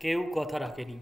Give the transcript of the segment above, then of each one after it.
কেউ কথা রাখেনি।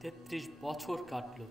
তেত্রিশ বছর কাটল,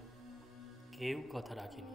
কেউ কথা রাখেনি।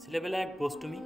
ছেলেবেলা এক গোষ্টমী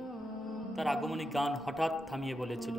তার আগমনী গান হঠাৎ থামিয়ে বলেছিল,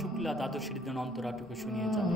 শুক্লা দ্বাদশীর দিন অন্তরাটুকু শুনিয়ে যাবে।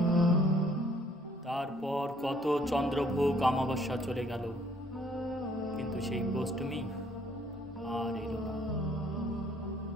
তারপর কত চন্দ্রভোগ অমাবস্যা চলে গেল। কিন্তু সেই গোষ্টমী আর এলো না।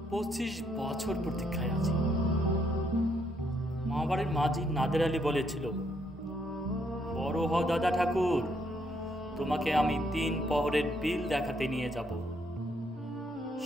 পঁচিশ বছর প্রতীক্ষায় আছি। মামাবাড়ির মাঝি নাদের আলী বলেছিল বড় হ, দাদা ঠাকুর। তোমাকে আমি তিন পহরের বিল দেখাতে নিয়ে যাব।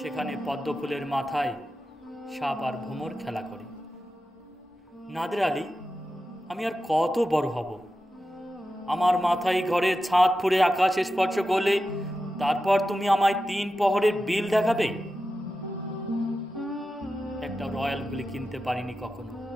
সেখানে পদ্মফুলের মাথায় সাপ আর ভ্রমর খেলা করে। নাদের আলী, আমি আর কত বড় হব? আমার মাথায় ঘরে ছাদ ফুড়ে আকাশ স্পর্শ করলে তারপর তুমি আমায় তিন পহরের বিল দেখাবে? একটা রয়্যাল গুলি কিনতে পারিনি কখনো।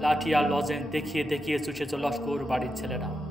লাঠি আর লজেন দেখিয়ে দেখিয়ে চুষেছ লস্কর বাড়ির ছেলেরা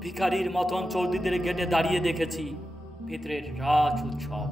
ভিখারির মতন চৌধুরীদের গেটে দাঁড়িয়ে দেখেছি, ভিতরের রাজ উৎসব।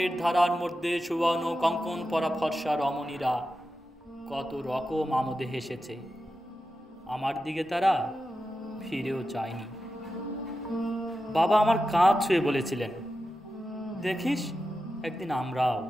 রঙের ধারার মধ্যে সুবর্ণ কঙ্কন পরা ফর্সা রমণীরা কত রকম আমোদে হেসেছে। আমার দিকে তারা ফিরেও চায়নি। বাবা আমার কাঁধ ছুঁয়ে বলেছিলেন। দেখিস একদিন আমরাও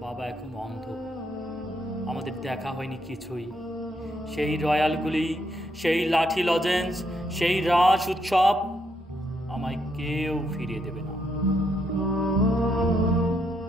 বাবা এখন অন্ধ। আমাদের দেখা হয়নি কিছুই। সেই রয়্যালগুলি সেই লাঠি লজেন্স, সেই রাস উৎসব আমায় কেউ ফিরিয়ে দেবে না।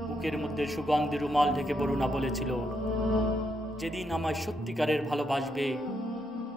বুকের মধ্যে সুগন্ধি রুমাল ঢেকে বরুণা বলেছিল, যেদিন আমায় সত্যিকারের ভালোবাসবে,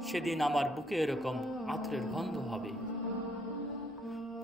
সেদিন আমার বুকে এরকম আত্রের গন্ধ হবে।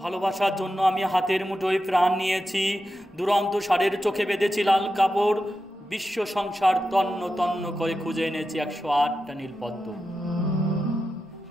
ভালোবাসার জন্য আমি হাতের মুঠোয় প্রাণ নিয়েছি। দুরন্ত সারের চোখে বেঁধেছি লাল কাপড়। বিশ্ব সংসার তন্ন তন্ন করে খুঁজে এনেছি একশো আটটা নীলপদ্ম।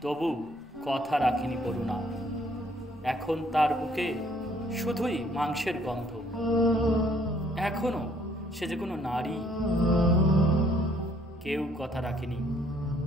তবু কথা রাখিনি বরুণা। এখন তার বুকে শুধুই মাংসের গন্ধ। এখনও সে যে কোনো নারী। কেউ কথা রাখেনি।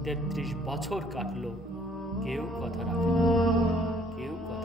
তেত্রিশ বছর কাটলো। কেউ কথা রাখেনি কেউ কথা